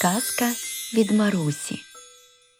Казка від Марусі.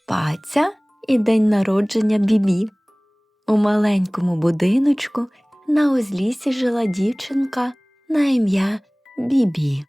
Паця і день народження Бібі. У маленькому будиночку на узлісі жила дівчинка на ім'я Бібі.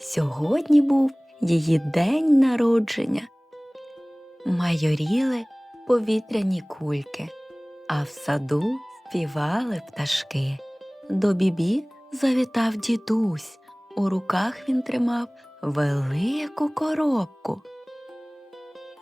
Сьогодні був її день народження. Майоріли повітряні кульки, а в саду співали пташки. До Бібі завітав дідусь. У руках він тримав велику коробку.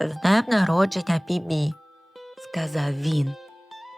З днем народження Бібі. сказав він.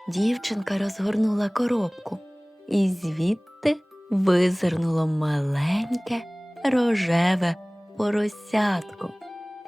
Дівчинка розгорнула коробку, і звідти визирнуло маленьке рожеве поросятко.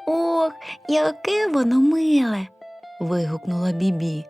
Ох, яке воно миле. вигукнула Бібі.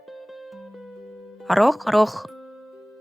Рох-рох.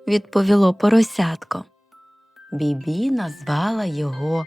відповіло поросятко. Бібі назвала його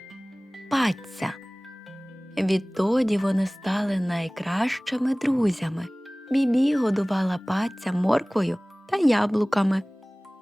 Паця. Відтоді вони стали найкращими друзями. Бібі годувала паця морквою та яблуками.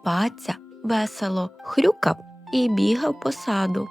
Паця весело хрюкав і бігав по саду.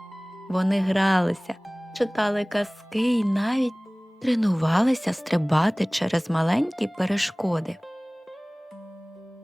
Вони гралися, читали казки і навіть тренувалися стрибати через маленькі перешкоди.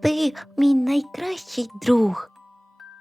Ти мій найкращий друг,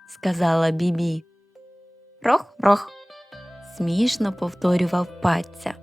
сказала Бібі. Рох-рох. Смішно повторював паця.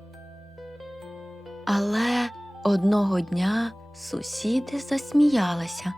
Але одного дня сусіди засміялися.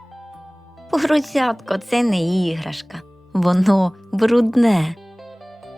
Поросятко це не іграшка, воно брудне.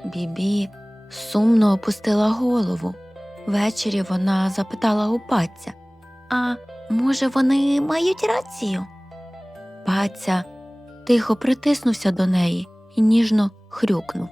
Бібі сумно опустила голову. Ввечері вона запитала у паця А може, вони мають рацію? Паця тихо притиснувся до неї і ніжно хрюкнув.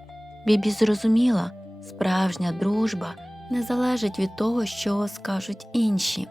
Бібі зрозуміла, справжня дружба не залежить від того, що скажуть інші.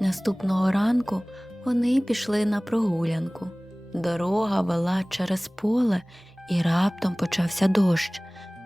Наступного ранку вони пішли на прогулянку. Дорога вела через поле, і раптом почався дощ.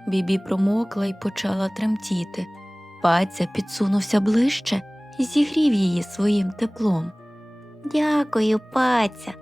Бібі промокла і почала тремтіти. Паця підсунувся ближче і зігрів її своїм теплом. Дякую, паця,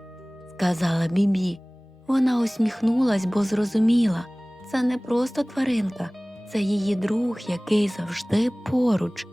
сказала Бібі. Вона усміхнулась, бо зрозуміла це не просто тваринка, це її друг, який завжди поруч.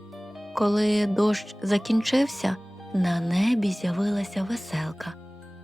Коли дощ закінчився, на небі з'явилася веселка.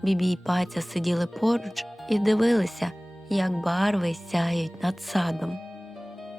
Бібі й паця сиділи поруч і дивилися, як барви сяють над садом.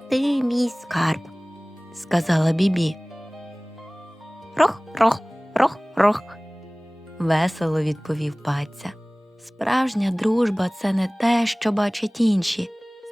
Ти мій скарб, сказала Бібі. Рох-рох. Рох-рох. Весело відповів паця. Справжня дружба це не те, що бачать інші.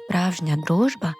Справжня дружба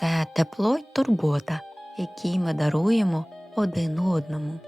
це тепло й турбота, які ми даруємо один одному.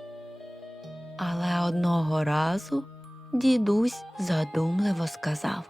Але одного разу дідусь задумливо сказав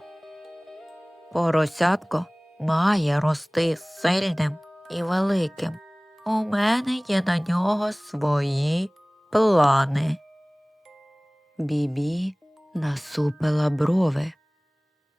Поросятко має рости сильним і великим. У мене є на нього свої плани. Бібі насупила брови.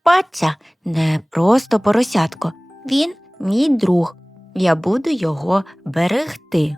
Паця не просто поросятко, він мій друг. Я буду його берегти.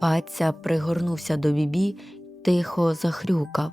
Паця пригорнувся до бібі, тихо захрюкав.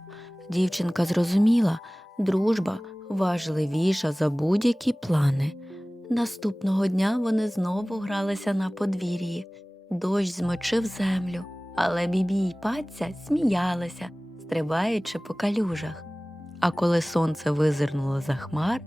Дівчинка зрозуміла, дружба важливіша за будь-які плани. Наступного дня вони знову гралися на подвір'ї. Дощ змочив землю, але бібі й паця сміялися, стрибаючи по калюжах. А коли сонце визирнуло за хмар,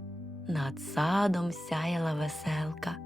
над садом сяяла веселка.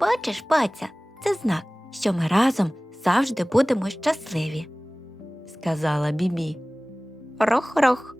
Бачиш, паця, це знак, що ми разом завжди будемо щасливі, сказала бібі. Рох-рох.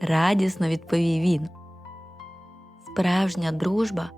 Радісно відповів він. Справжня дружба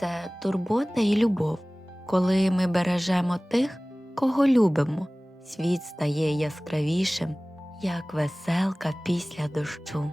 це турбота і любов. Коли ми бережемо тих, кого любимо, світ стає яскравішим, як веселка після дощу.